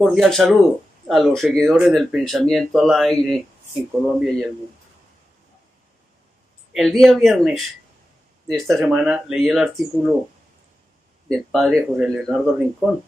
cordial saludo a los seguidores del pensamiento al aire en Colombia y el mundo. El día viernes de esta semana leí el artículo del padre José Leonardo Rincón,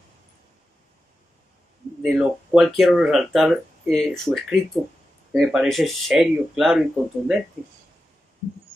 de lo cual quiero resaltar eh, su escrito, que me parece serio, claro y contundente,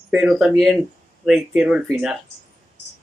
pero también reitero el final.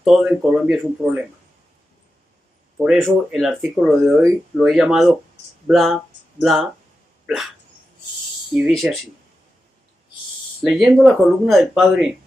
Todo en Colombia es un problema. Por eso el artículo de hoy lo he llamado bla, bla, bla. Y dice así. Leyendo la columna del padre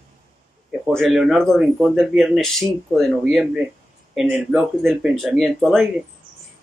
José Leonardo Rincón del viernes 5 de noviembre en el blog del pensamiento al aire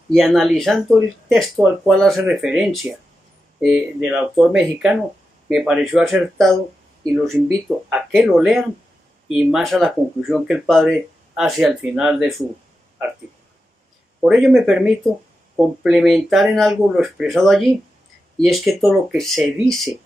y analizando el texto al cual hace referencia eh, del autor mexicano, me pareció acertado y los invito a que lo lean y más a la conclusión que el padre hace al final de su. Por ello me permito complementar en algo lo expresado allí, y es que todo lo que se dice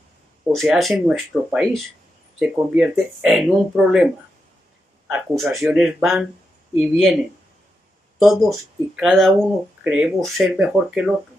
o se hace en nuestro país se convierte en un problema. Acusaciones van y vienen. Todos y cada uno creemos ser mejor que el otro.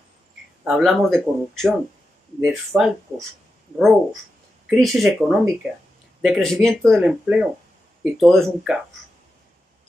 Hablamos de corrupción, desfalcos, robos, crisis económica, de crecimiento del empleo, y todo es un caos.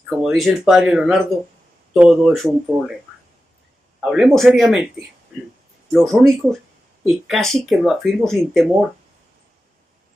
Como dice el padre Leonardo, todo es un problema. Hablemos seriamente. Los únicos, y casi que lo afirmo sin temor,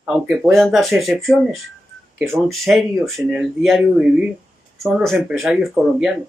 aunque puedan darse excepciones, que son serios en el diario vivir, son los empresarios colombianos,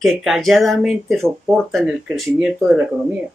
que calladamente soportan el crecimiento de la economía,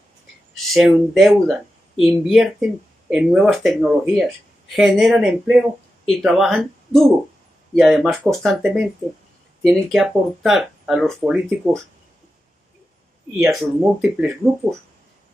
se endeudan, invierten en nuevas tecnologías, generan empleo y trabajan duro y además constantemente tienen que aportar a los políticos y a sus múltiples grupos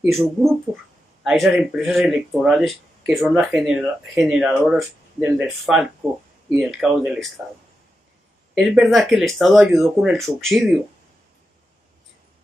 y subgrupos a esas empresas electorales que son las generadoras del desfalco y del caos del Estado. Es verdad que el Estado ayudó con el subsidio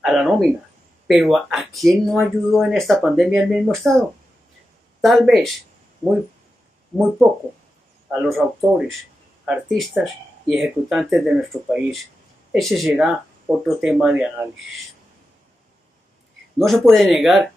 a la nómina, pero ¿a quién no ayudó en esta pandemia el mismo Estado? Tal vez, muy, muy poco, a los autores, artistas y ejecutantes de nuestro país. Ese será otro tema de análisis. No se puede negar,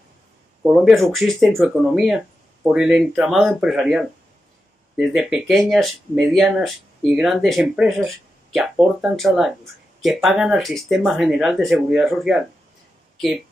Colombia subsiste en su economía por el entramado empresarial, desde pequeñas, medianas y grandes empresas que aportan salarios, que pagan al sistema general de seguridad social, que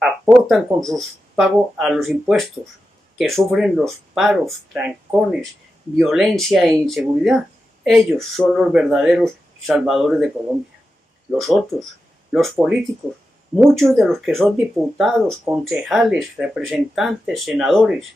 aportan con sus pagos a los impuestos, que sufren los paros, trancones, violencia e inseguridad. Ellos son los verdaderos salvadores de Colombia. Los otros, los políticos, muchos de los que son diputados, concejales, representantes, senadores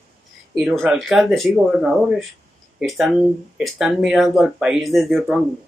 y los alcaldes y gobernadores están, mirando al país desde otro ángulo,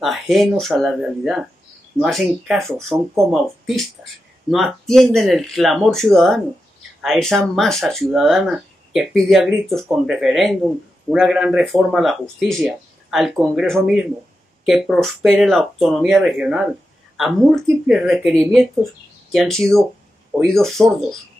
ajenos a la realidad. No hacen caso, son como autistas, no atienden el clamor ciudadano, a esa masa ciudadana que pide a gritos con referéndum una gran reforma a la justicia, al Congreso mismo, que prospere la autonomía regional, a múltiples requerimientos que han sido oídos sordos,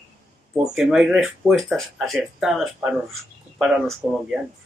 porque no hay respuestas acertadas para los, para los colombianos.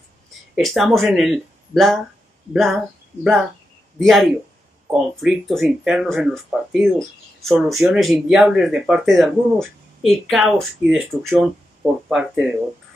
Estamos en el bla, bla, bla diario, conflictos internos en los partidos, soluciones inviables de parte de algunos y caos y destrucción por parte de otros.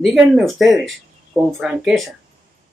Díganme ustedes, con franqueza,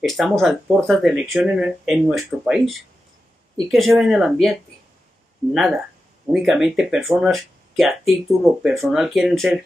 estamos a puertas de elecciones en nuestro país. ¿Y qué se ve en el ambiente? Nada, únicamente personas que a título personal quieren ser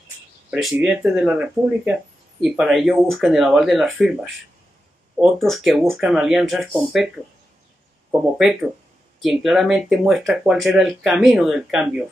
presidentes de la República y para ello buscan el aval de las firmas. Otros que buscan alianzas con Petro, como Petro, quien claramente muestra cuál será el camino del cambio,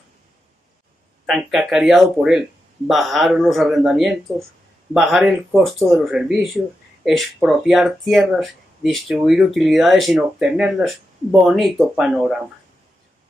tan cacareado por él. Bajaron los arrendamientos, bajar el costo de los servicios, expropiar tierras, distribuir utilidades sin obtenerlas, bonito panorama.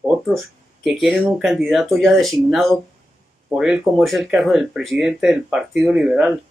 Otros que quieren un candidato ya designado por él, como es el caso del presidente del Partido Liberal,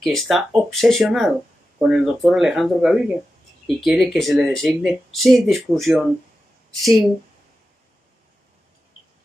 que está obsesionado con el doctor Alejandro Gaviria y quiere que se le designe sin discusión, sin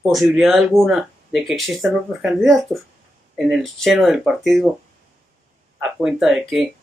posibilidad alguna de que existan otros candidatos en el seno del partido a cuenta de que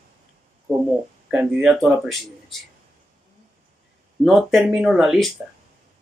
como candidato a la presidencia. No termino la lista.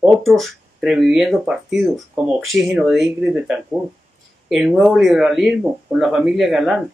Otros reviviendo partidos como Oxígeno de Ingrid de Tancur, el nuevo liberalismo con la familia Galán,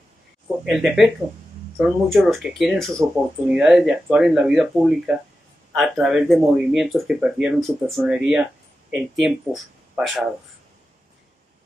el de Petro. Son muchos los que quieren sus oportunidades de actuar en la vida pública a través de movimientos que perdieron su personería en tiempos pasados.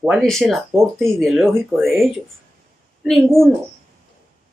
¿Cuál es el aporte ideológico de ellos? Ninguno.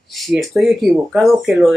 Si estoy equivocado, que lo,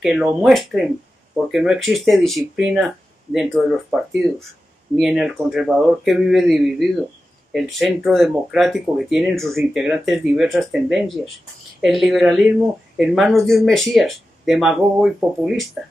que lo muestren, porque no existe disciplina dentro de los partidos, ni en el conservador que vive dividido, el centro democrático que tienen sus integrantes diversas tendencias, el liberalismo en manos de un Mesías, demagogo y populista,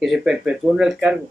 que se perpetuó en el cargo.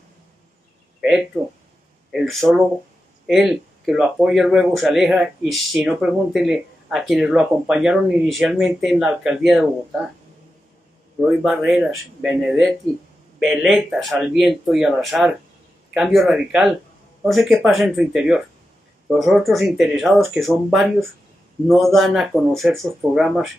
Petro, el solo él que lo apoya luego se aleja y si no pregúntele a quienes lo acompañaron inicialmente en la alcaldía de Bogotá. Roy Barreras, Benedetti, Veletas al viento y al azar, cambio radical, no sé qué pasa en su interior. Los otros interesados, que son varios, no dan a conocer sus programas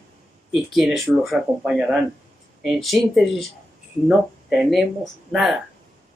y quienes los acompañarán. En síntesis, no tenemos nada.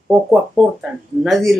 Poco aportan, nadie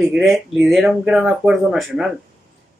lidera un gran acuerdo nacional.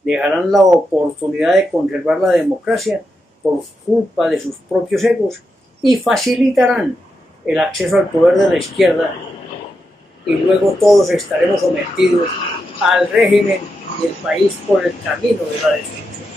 Dejarán la oportunidad de conservar la democracia por culpa de sus propios egos y facilitarán el acceso al poder de la izquierda y luego todos estaremos sometidos al régimen y el país por el camino de la destrucción.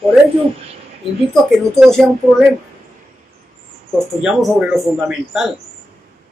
Por ello, invito a que no todo sea un problema. Construyamos sobre lo fundamental.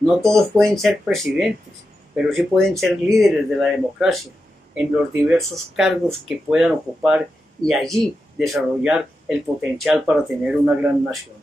No todos pueden ser presidentes, pero sí pueden ser líderes de la democracia en los diversos cargos que puedan ocupar y allí desarrollar el potencial para tener una gran nación.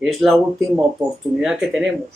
Es la última oportunidad que tenemos.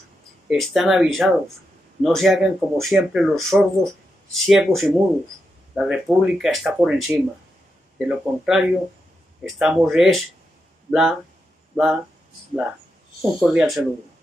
Están avisados. No se hagan como siempre los sordos, ciegos y mudos. La República está por encima. De lo contrario, estamos es bla, bla, bla. Un cordial saludo.